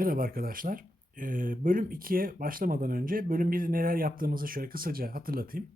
Merhaba arkadaşlar. Ee, Bölüm 2'ye başlamadan önce bölüm 1'de neler yaptığımızı şöyle kısaca hatırlatayım.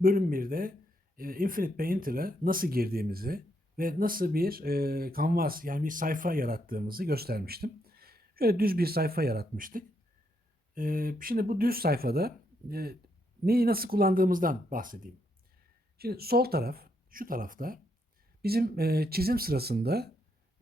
Bölüm 1'de e, Infinite Painter'a nasıl girdiğimizi ve nasıl bir e, canvas yani bir sayfa yarattığımızı göstermiştim. Şöyle düz bir sayfa yaratmıştık. Ee, Şimdi bu düz sayfada e, neyi nasıl kullandığımızdan bahsedeyim. Şimdi sol taraf, şu tarafta bizim çizim sırasında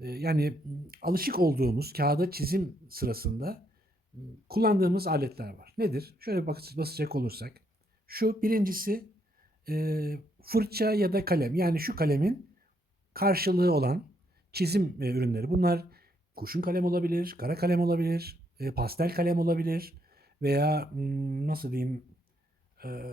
yani m, alışık olduğumuz kağıda çizim sırasında m, kullandığımız aletler var. Nedir? Şöyle bak basacak olursak. Şu birincisi e, fırça ya da kalem. Yani şu kalemin karşılığı olan çizim e, ürünleri. Bunlar kurşun kalem olabilir, kara kalem olabilir, e, pastel kalem olabilir veya nasıl diyeyim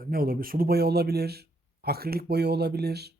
ne olabilir? Sulu boya olabilir, akrilik boya olabilir,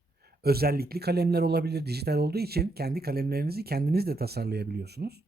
özellikli kalemler olabilir. Dijital olduğu için kendi kalemlerinizi kendiniz de tasarlayabiliyorsunuz.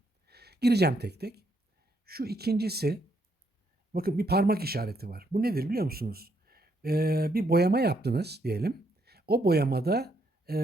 Gireceğim tek tek. Şu ikincisi, bakın bir parmak işareti var. Bu nedir biliyor musunuz? Ee, bir boyama yaptınız diyelim. O boyamada e,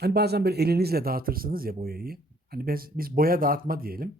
hani bazen böyle elinizle dağıtırsınız ya boyayı. Hani biz, biz boya dağıtma diyelim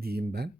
diyeyim ben.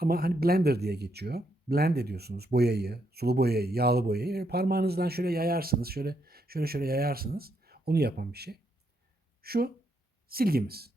Ama hani blender diye geçiyor. Blend ediyorsunuz boyayı, sulu boyayı, yağlı boyayı. Böyle parmağınızdan şöyle yayarsınız. Şöyle şöyle şöyle yayarsınız. Onu yapan bir şey. Şu silgimiz.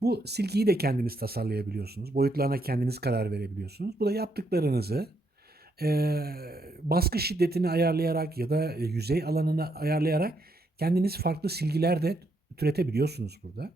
Bu silgiyi de kendiniz tasarlayabiliyorsunuz. Boyutlarına kendiniz karar verebiliyorsunuz. Bu da yaptıklarınızı eee, baskı şiddetini ayarlayarak ya da e, yüzey alanını ayarlayarak kendiniz farklı silgiler de türetebiliyorsunuz burada.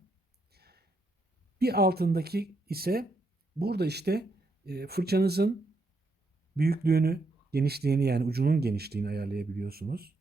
Bir altındaki ise burada işte e, fırçanızın büyüklüğünü, genişliğini yani ucunun genişliğini ayarlayabiliyorsunuz.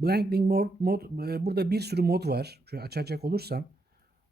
Blending mod, mod e, burada bir sürü mod var. Şöyle açacak olursam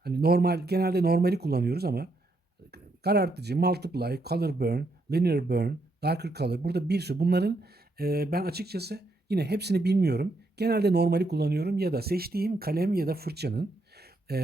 hani normal genelde normali kullanıyoruz ama karartıcı, multiply, color burn, linear burn, darker color burada bir sürü bunların e, ben açıkçası yine hepsini bilmiyorum. Genelde normali kullanıyorum ya da seçtiğim kalem ya da fırçanın e,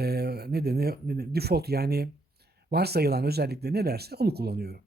ne de ne, ne- default yani varsayılan özellikleri nelerse onu kullanıyorum.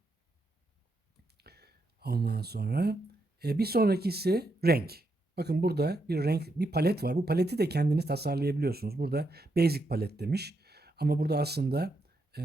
Ondan sonra e, bir sonrakisi renk. Bakın burada bir renk, bir palet var. Bu paleti de kendiniz tasarlayabiliyorsunuz. Burada basic palet demiş. Ama burada aslında e,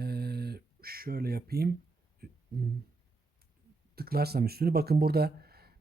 şöyle yapayım. Tıklarsam üstünü bakın burada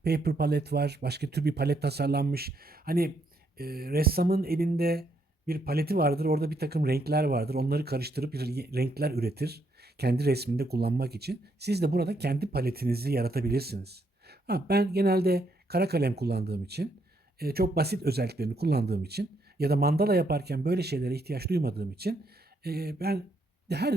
paper palet var. Başka tür bir palet tasarlanmış. Hani e, ressamın elinde bir paleti vardır. Orada bir takım renkler vardır. Onları karıştırıp bir renkler üretir. Kendi resminde kullanmak için. Siz de burada kendi paletinizi yaratabilirsiniz. Ha, ben genelde kara kalem kullandığım için, e, çok basit özelliklerini kullandığım için ya da mandala yaparken böyle şeylere ihtiyaç duymadığım için e, ben her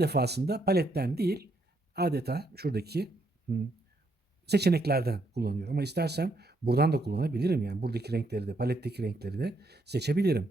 defasında paletten değil adeta şuradaki seçeneklerden kullanıyorum. Ama istersem buradan da kullanabilirim. Yani buradaki renkleri de, paletteki renkleri de seçebilirim.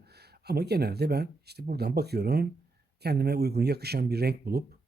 Ama genelde ben işte buradan bakıyorum. Kendime uygun, yakışan bir renk bulup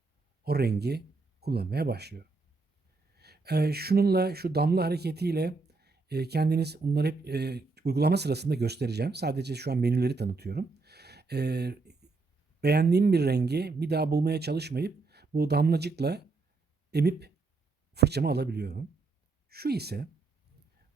o rengi kullanmaya başlıyorum. Ee, şununla, şu damla hareketiyle e, kendiniz bunları hep e, uygulama sırasında göstereceğim. Sadece şu an menüleri tanıtıyorum. Ee, beğendiğim bir rengi bir daha bulmaya çalışmayıp bu damlacıkla emip fırçamı alabiliyorum. Şu ise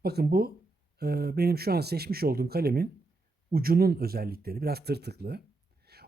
bakın bu e, benim şu an seçmiş olduğum kalemin ucunun özellikleri. Biraz tırtıklı.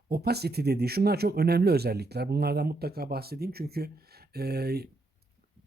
Opacity dediği şunlar çok önemli özellikler. Bunlardan mutlaka bahsedeyim çünkü e,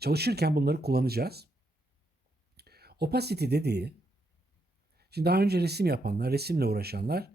çalışırken bunları kullanacağız. Opacity dediği şimdi daha önce resim yapanlar, resimle uğraşanlar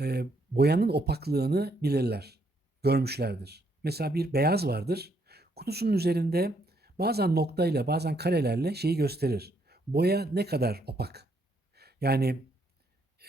e, boyanın opaklığını bilirler. Görmüşlerdir. Mesela bir beyaz vardır. Kutusunun üzerinde bazen noktayla bazen karelerle şeyi gösterir. Boya ne kadar opak. Yani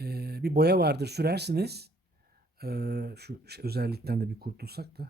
e, bir boya vardır sürersiniz. E, şu özellikten de bir kurtulsak da.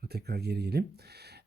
Şuna tekrar geri geleyim.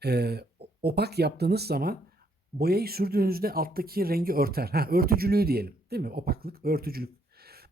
E, opak yaptığınız zaman boyayı sürdüğünüzde alttaki rengi örter. Ha, örtücülüğü diyelim. Değil mi? Opaklık, örtücülük.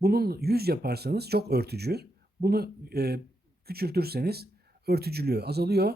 Bunun 100 yaparsanız çok örtücü. Bunu e, küçültürseniz örtücülüğü azalıyor.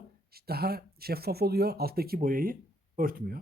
Daha şeffaf oluyor. Alttaki boyayı örtmüyor.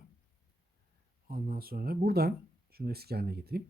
Ondan sonra buradan şunu eski haline getireyim.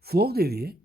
Flow dediği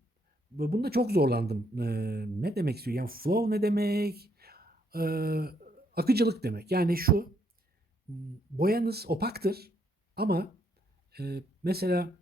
bunda çok zorlandım. Ee, ne demek istiyor? Yani flow ne demek? Ee, akıcılık demek. Yani şu m, boyanız opaktır ama e, mesela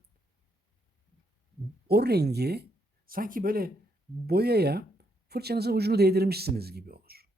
o rengi sanki böyle boyaya fırçanızın ucunu değdirmişsiniz gibi olur.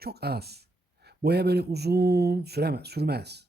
Çok az. Boya böyle uzun süremez, sürmez.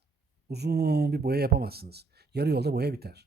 Uzun bir boya yapamazsınız. Yarı yolda boya biter.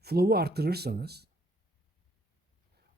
Flow'u arttırırsanız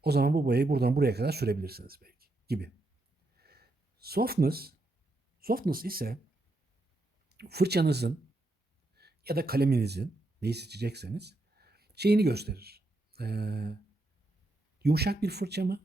o zaman bu boyayı buradan buraya kadar sürebilirsiniz belki gibi. Softness softness ise fırçanızın ya da kaleminizin neyi seçecekseniz şeyini gösterir. Ee, yumuşak bir fırça mı?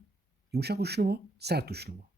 Yumuşak uçlu mu? Sert uçlu mu?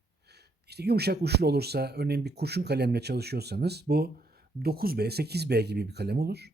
İşte yumuşak uçlu olursa örneğin bir kurşun kalemle çalışıyorsanız bu 9B, 8B gibi bir kalem olur.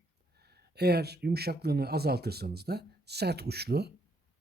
Eğer yumuşaklığını azaltırsanız da sert uçlu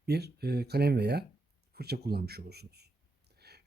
bir e, kalem veya fırça kullanmış olursunuz.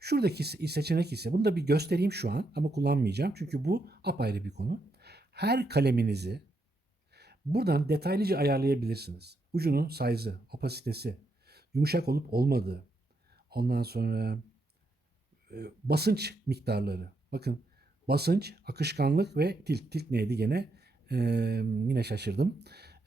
Şuradaki seçenek ise bunu da bir göstereyim şu an ama kullanmayacağım çünkü bu apayrı bir konu. Her kaleminizi buradan detaylıca ayarlayabilirsiniz. Ucunun size'ı, opasitesi, yumuşak olup olmadığı, ondan sonra e, basınç miktarları. Bakın basınç, akışkanlık ve tilt. Tilt neydi gene? Ee, yine şaşırdım.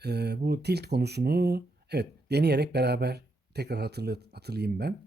Ee, bu tilt konusunu evet deneyerek beraber tekrar hatırlı, hatırlayayım ben.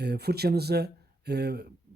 Ee, fırçanızı e,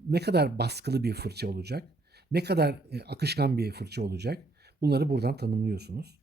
ne kadar baskılı bir fırça olacak? Ne kadar e, akışkan bir fırça olacak? Bunları buradan tanımlıyorsunuz.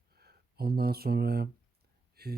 Ondan sonra e,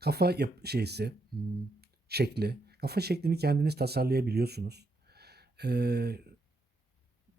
kafa yap şeysi, hmm, şekli. Kafa şeklini kendiniz tasarlayabiliyorsunuz. Ee,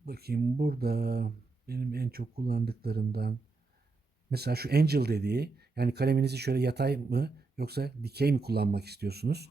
bakayım burada benim en çok kullandıklarımdan mesela şu Angel dediği yani kaleminizi şöyle yatay mı yoksa dikey mi kullanmak istiyorsunuz?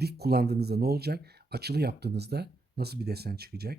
Dik kullandığınızda ne olacak? Açılı yaptığınızda nasıl bir desen çıkacak?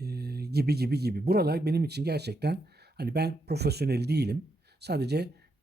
Ee, gibi gibi gibi. Buralar benim için gerçekten hani ben profesyonel değilim. Sadece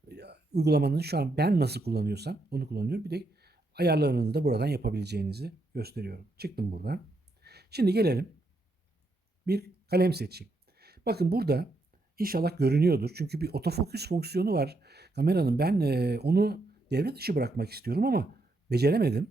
e, uygulamanın şu an ben nasıl kullanıyorsam onu kullanıyorum. Bir de ayarlarınızı da buradan yapabileceğinizi gösteriyorum. Çıktım buradan. Şimdi gelelim bir kalem seçeyim. Bakın burada inşallah görünüyordur. Çünkü bir otofokus fonksiyonu var kameranın. Ben e, onu devre dışı bırakmak istiyorum ama beceremedim.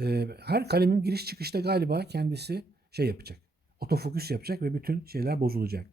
E, her kalemim giriş çıkışta galiba kendisi şey yapacak. Otofokus yapacak ve bütün şeyler bozulacak.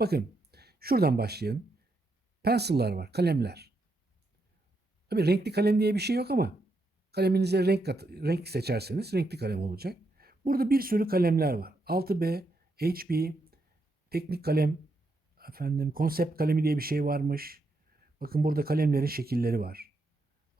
Bakın şuradan başlayalım. Pencil'lar var, kalemler. Tabii renkli kalem diye bir şey yok ama kaleminize renk, kat, renk seçerseniz renkli kalem olacak. Burada bir sürü kalemler var. 6B, HB, teknik kalem, efendim konsept kalemi diye bir şey varmış. Bakın burada kalemlerin şekilleri var.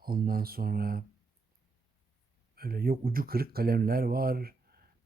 Ondan sonra öyle yok ucu kırık kalemler var.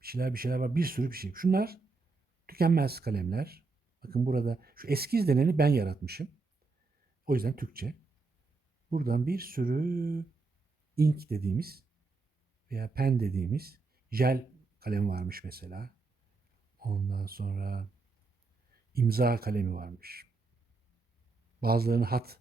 Bir şeyler bir şeyler var. Bir sürü bir şey. Şunlar tükenmez kalemler. Bakın burada şu eskiz deneni ben yaratmışım. O yüzden Türkçe. Buradan bir sürü ink dediğimiz veya pen dediğimiz jel kalem varmış mesela. Ondan sonra imza kalemi varmış. Bazılarını hat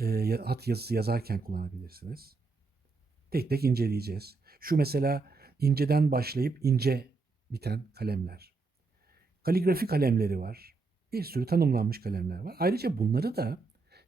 e, hat yazısı yazarken kullanabilirsiniz. Tek tek inceleyeceğiz. Şu mesela inceden başlayıp ince biten kalemler. Kaligrafi kalemleri var. Bir sürü tanımlanmış kalemler var. Ayrıca bunları da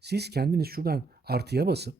siz kendiniz şuradan artıya basıp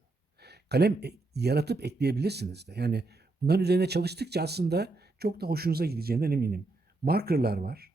kalem e, yaratıp ekleyebilirsiniz de. Yani bunların üzerine çalıştıkça aslında çok da hoşunuza gideceğinden eminim. Markerlar var.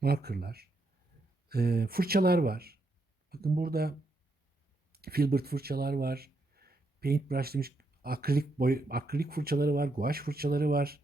Markerlar. E, fırçalar var. Bakın burada filbert fırçalar var. Paintbrush demiş. Akrilik boy, akrilik fırçaları var. Guaj fırçaları var.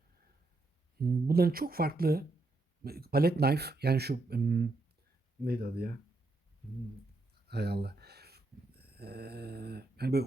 Hmm, bunların çok farklı palet knife yani şu um, neydi adı ya? Hmm, hay Allah. Ee, yani böyle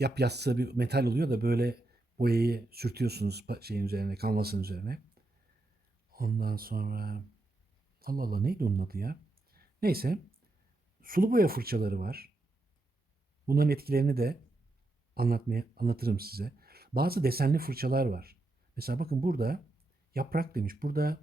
yap yassı bir metal oluyor da böyle boyayı sürtüyorsunuz şeyin üzerine, kanvasın üzerine. Ondan sonra Allah Allah neydi onun adı ya? Neyse. Sulu boya fırçaları var. Bunların etkilerini de anlatmaya anlatırım size. Bazı desenli fırçalar var. Mesela bakın burada yaprak demiş. Burada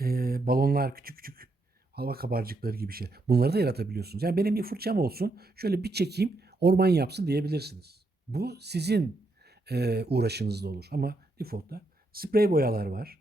e, balonlar küçük küçük hava kabarcıkları gibi şey. Bunları da yaratabiliyorsunuz. Yani benim bir fırçam olsun. Şöyle bir çekeyim orman yapsın diyebilirsiniz. Bu sizin e, uğraşınızda olur. Ama default'ta sprey boyalar var.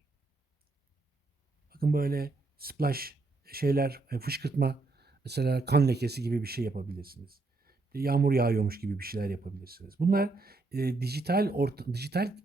Bakın böyle splash şeyler, e, fışkırtma mesela kan lekesi gibi bir şey yapabilirsiniz. Yağmur yağıyormuş gibi bir şeyler yapabilirsiniz. Bunlar e, dijital orta, dijital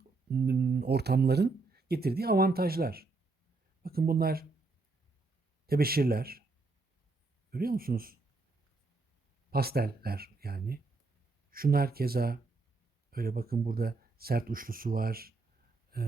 ortamların getirdiği avantajlar. Bakın bunlar tebeşirler. Görüyor musunuz? Pasteller yani. Şunlar keza öyle bakın burada sert uçlusu var. Ee,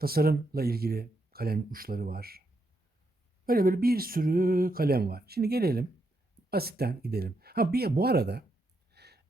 tasarımla ilgili kalem uçları var. Böyle böyle bir sürü kalem var. Şimdi gelelim. Basitten gidelim. Ha bir bu arada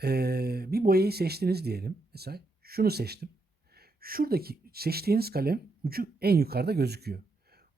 eee, bir boyayı seçtiniz diyelim. Mesela şunu seçtim. Şuradaki seçtiğiniz kalem ucu en yukarıda gözüküyor.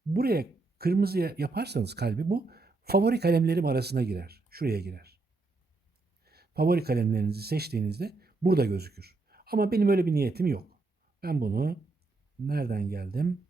Buraya kırmızıya yaparsanız kalbi bu favori kalemlerim arasına girer. Şuraya girer. Favori kalemlerinizi seçtiğinizde burada gözükür. Ama benim öyle bir niyetim yok. Ben bunu nereden geldim?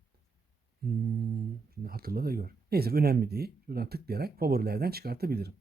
Hmm, şimdi hatırla da gör. Neyse önemli değil. Şuradan tıklayarak favorilerden çıkartabilirim.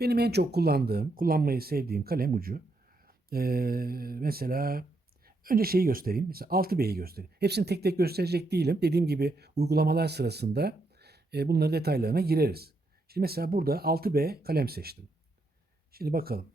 Benim en çok kullandığım, kullanmayı sevdiğim kalem ucu. Ee, mesela önce şeyi göstereyim. Mesela 6B'yi göstereyim. Hepsini tek tek gösterecek değilim. Dediğim gibi uygulamalar sırasında e, bunların detaylarına gireriz. Şimdi mesela burada 6B kalem seçtim. Şimdi bakalım.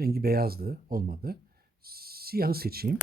Rengi beyazdı. Olmadı. Siyahı seçeyim.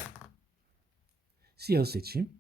Siyahı seçeyim.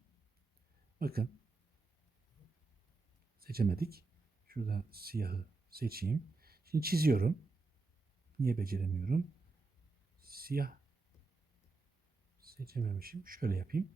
Bakın. Seçemedik. Şuradan siyahı seçeyim. Şimdi çiziyorum. Niye beceremiyorum? Siyah seçememişim. Şöyle yapayım.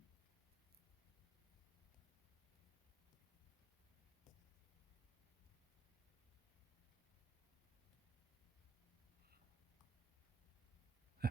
Heh,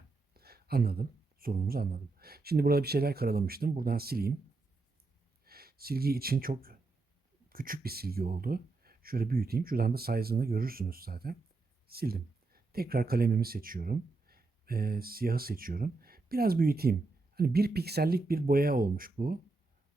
anladım. Sorunumuzu anladım. Şimdi burada bir şeyler karalamıştım. Buradan sileyim. Silgi için çok küçük bir silgi oldu. Şöyle büyüteyim. Şuradan da size'ını görürsünüz zaten. Sildim. Tekrar kalemimi seçiyorum. Ee, siyahı seçiyorum. Biraz büyüteyim. Hani bir piksellik bir boya olmuş bu.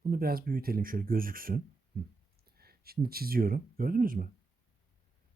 Bunu biraz büyütelim şöyle gözüksün. Şimdi çiziyorum. Gördünüz mü?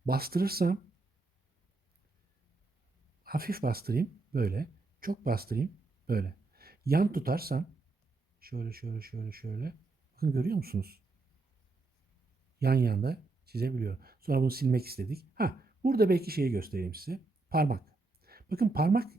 Bastırırsam hafif bastırayım. Böyle. Çok bastırayım. Böyle. Yan tutarsam şöyle şöyle şöyle şöyle. Bakın görüyor musunuz? Yan yanda çizebiliyor. Sonra bunu silmek istedik. Ha, burada belki şeyi göstereyim size. Parmak. Bakın parmak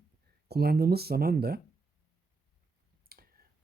kullandığımız zaman da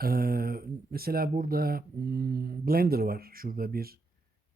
eee, mesela burada hmm, Blender var. Şurada bir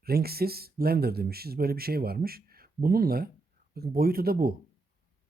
renksiz Blender demişiz. Böyle bir şey varmış. Bununla bakın boyutu da bu.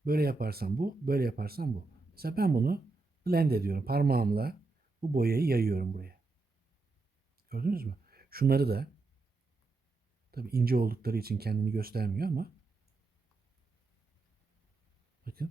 Böyle yaparsam bu, böyle yaparsam bu. Mesela ben bunu blend ediyorum. Parmağımla bu boyayı yayıyorum buraya. Gördünüz mü? Şunları da tabii ince oldukları için kendini göstermiyor ama bakın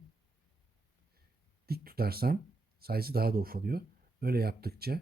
dik tutarsam size'ı daha da ufalıyor. Böyle yaptıkça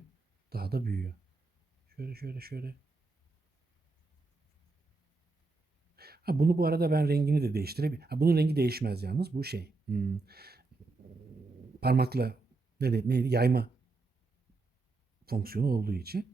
daha da büyüyor. Şöyle şöyle şöyle. Ha bunu bu arada ben rengini de değiştirebilirim. Ha bunun rengi değişmez yalnız. Bu şey. hmm, parmakla ne, neydi? Yayma fonksiyonu olduğu için.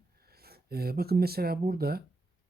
Ee, bakın mesela burada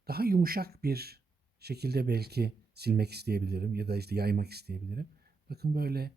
daha yumuşak bir şekilde belki silmek isteyebilirim ya da işte yaymak isteyebilirim. Bakın böyle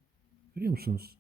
görüyor musunuz?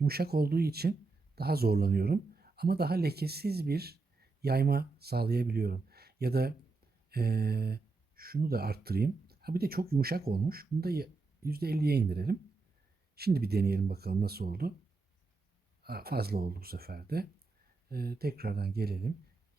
Yumuşak olduğu için daha zorlanıyorum ama daha lekesiz bir yayma sağlayabiliyorum. Ya da eee, şunu da arttırayım. Ha bir de çok yumuşak olmuş. Bunu da y- %50'ye indirelim. Şimdi bir deneyelim bakalım nasıl oldu. Fazla oldu bu sefer de. Ee, tekrardan gelelim.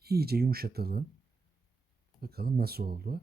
İyice yumuşatalım. Bakalım nasıl oldu.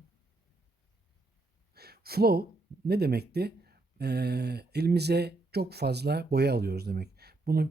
Flow ne demekti? Ee, elimize çok fazla boya alıyoruz demek. Bunu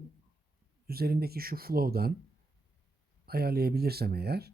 üzerindeki şu flow'dan ayarlayabilirsem eğer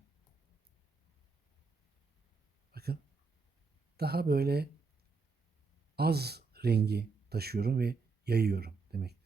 bakın daha böyle az rengi taşıyorum ve yayıyorum demektir.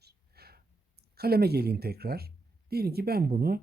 Kaleme geleyim tekrar. Diyelim ki ben bunu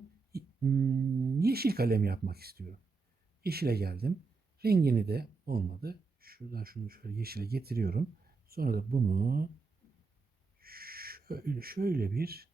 hmm, yeşil kalem yapmak istiyorum. Yeşile geldim. Rengini de olmadı. Şuradan şunu şöyle yeşile getiriyorum. Sonra da bunu şöyle, şöyle bir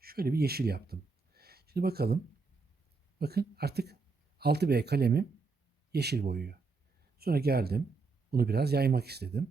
şöyle bir yeşil yaptım. Şimdi bakalım. Bakın artık 6B kalemim yeşil boyuyor. Sonra geldim. Bunu biraz yaymak istedim.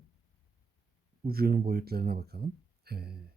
Ucunun boyutlarına bakalım. Evet.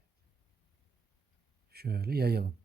Şöyle yayalım.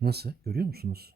Nasıl? Görüyor musunuz?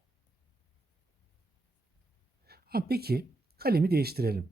Ha peki kalemi değiştirelim.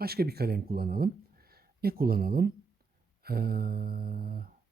Başka bir kalem kullanalım. Ne kullanalım? Ee,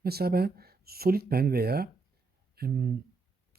mesela ben Solid Pen veya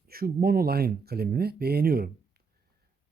şu Monoline kalemini beğeniyorum.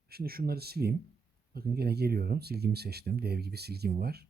Şimdi şunları sileyim. Bakın gene geliyorum. Silgimi seçtim. Dev gibi silgim var.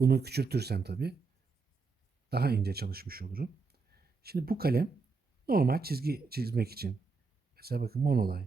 Bunu küçültürsem tabii daha ince çalışmış olurum. Şimdi bu kalem normal çizgi çizmek için Mesela bakın monoline.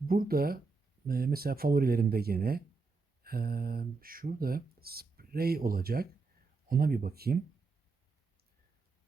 Burada e, mesela favorilerimde gene e, şurada spray olacak. Ona bir bakayım.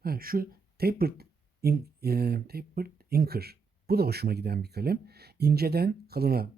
Ha, şu tapered, in, e, tapered inker. Bu da hoşuma giden bir kalem. İnceden kalına.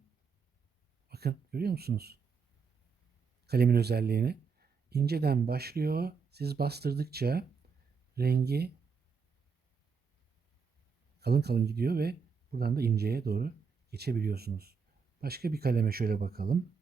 Bakın görüyor musunuz? Kalemin özelliğini. İnceden başlıyor. Siz bastırdıkça rengi kalın kalın gidiyor ve buradan da inceye doğru geçebiliyorsunuz. Başka bir kaleme şöyle bakalım.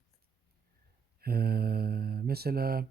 Ee, mesela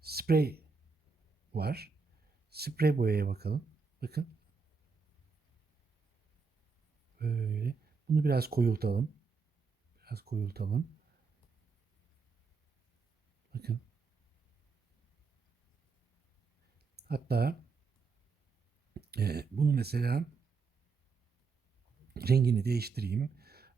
sprey var. Sprey boyaya bakalım. Bakın. Böyle. Bunu biraz koyultalım. Biraz koyultalım. Bakın. Hatta e, bunu mesela rengini değiştireyim.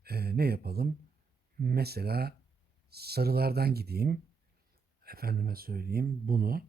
E, ne yapalım? Mesela sarılardan gideyim. Efendime söyleyeyim bunu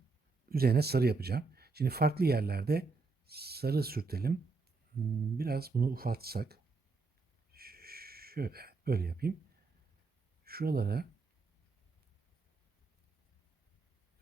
üzerine sarı yapacağım. Şimdi farklı yerlerde sarı sürtelim. Hmm, Biraz bunu ufaltsak. Şöyle böyle yapayım. Şuralara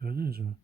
gördünüz mü?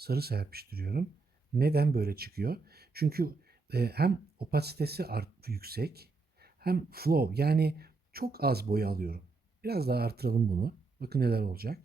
Sarı serpiştiriyorum. Neden böyle çıkıyor? Çünkü e, hem opasitesi yüksek hem flow yani çok az boya alıyorum. Biraz daha artıralım bunu. Bakın neler olacak.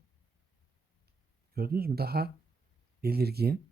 Gördünüz mü? Daha belirgin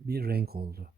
bir renk oldu.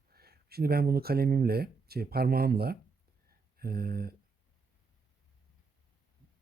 Şimdi ben bunu kalemimle, şey parmağımla e,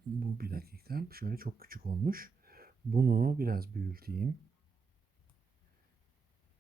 bu bir dakika. Şöyle çok küçük olmuş. Bunu biraz büyüteyim.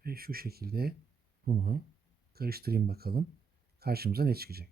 Ve şu şekilde bunu karıştırayım bakalım. Karşımıza ne çıkacak?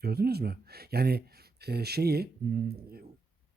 Gördünüz mü? Yani e, şeyi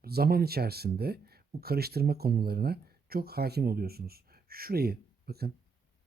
zaman içerisinde bu karıştırma konularına çok hakim oluyorsunuz. Şurayı bakın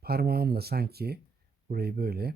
parmağımla sanki burayı böyle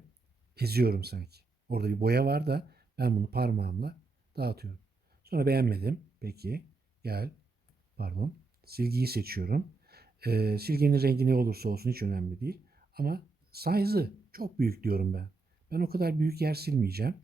eziyorum sanki. Orada bir boya var da ben bunu parmağımla dağıtıyorum. Sonra beğenmedim. Peki gel pardon silgiyi seçiyorum. Ee, silginin rengi ne olursa olsun hiç önemli değil. Ama size'ı çok büyük diyorum ben. Ben o kadar büyük yer silmeyeceğim.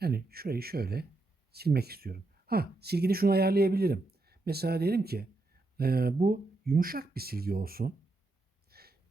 Yani şurayı şöyle silmek istiyorum. Ha silgide şunu ayarlayabilirim. Mesela derim ki e, bu yumuşak bir silgi olsun.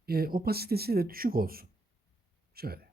E, opasitesi de düşük olsun. Şöyle.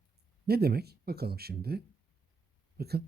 Ne demek? Bakalım şimdi. Bakın.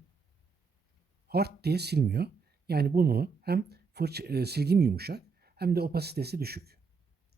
Hard diye silmiyor. Yani bunu hem fırça, e, silgim yumuşak hem de opasitesi düşük.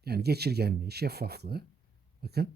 Yani geçirgenliği, şeffaflığı. Bakın.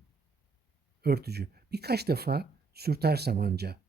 Örtücü. Birkaç defa sürtersem anca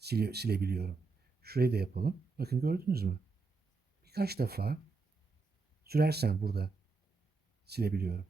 sile, silebiliyorum. Şurayı da yapalım. Bakın gördünüz mü? Birkaç defa sürersem burada silebiliyorum.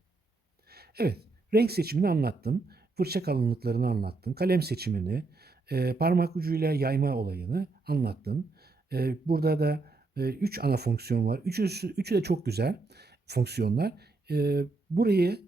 Evet, renk seçimini anlattım. Fırça kalınlıklarını anlattım. Kalem seçimini, e, parmak ucuyla yayma olayını anlattım. E, burada da 3 ana fonksiyon var. Üçü, üçü de çok güzel fonksiyonlar. E, burayı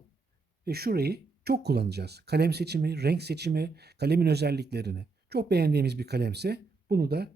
ve şurayı çok kullanacağız. Kalem seçimi, renk seçimi, kalemin özelliklerini. Çok beğendiğimiz bir kalemse bunu da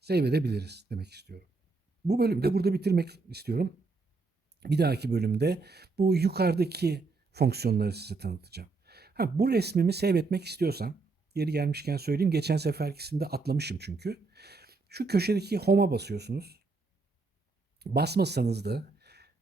save edebiliriz demek istiyorum. Bu bölümde burada bitirmek istiyorum. Bir dahaki bölümde bu yukarıdaki fonksiyonları size tanıtacağım. Ha, bu resmimi save etmek istiyorsam, yeri gelmişken söyleyeyim. Geçen seferkisinde atlamışım çünkü. Şu köşedeki home'a basıyorsunuz. Basmasanız da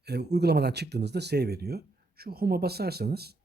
e, uygulamadan çıktığınızda save ediyor. Şu home'a basarsanız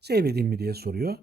save edeyim mi diye soruyor.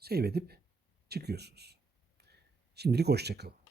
Save edip çıkıyorsunuz. Şimdilik hoşçakalın.